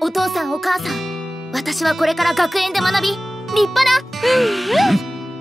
お父さんお母さん私はこれから学園で学び立派な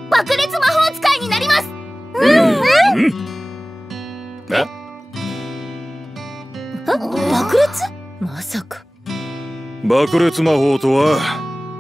爆裂魔法使いになります。うん。うん。え？爆裂？まさか。爆裂魔法とは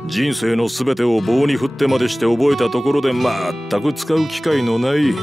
人生の全てを棒に振ってまでして覚えたところで全く使う機会のない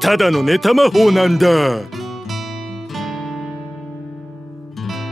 ただのネタ魔法なんだ。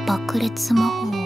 爆裂魔法？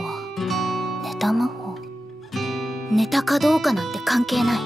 はネタ魔法ネタかどうかなんて関係ない。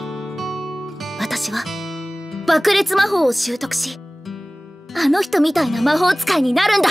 私は爆裂魔法を習得しあの人みたいな魔法使いになるんだ。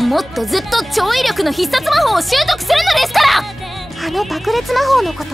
もっとずっと超威力の必殺魔法を習得するのですから。あの爆裂魔法のこと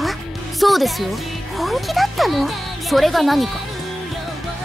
そうですよ。本気だったの？それが何か？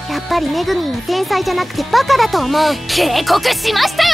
やっぱりめぐみんは天才じゃなくてバカだと思う。警告しましたよ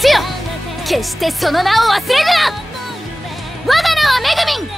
ちよ。決してその名を忘れるな。我が名はめぐみん。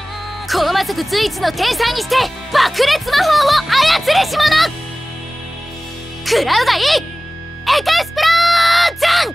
高魔族随一の天才にして爆裂魔法を操りし者食らうがいい。エクスプロージョン。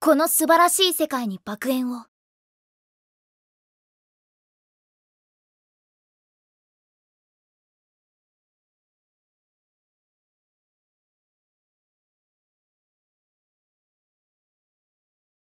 この素晴らしい世界に爆炎を。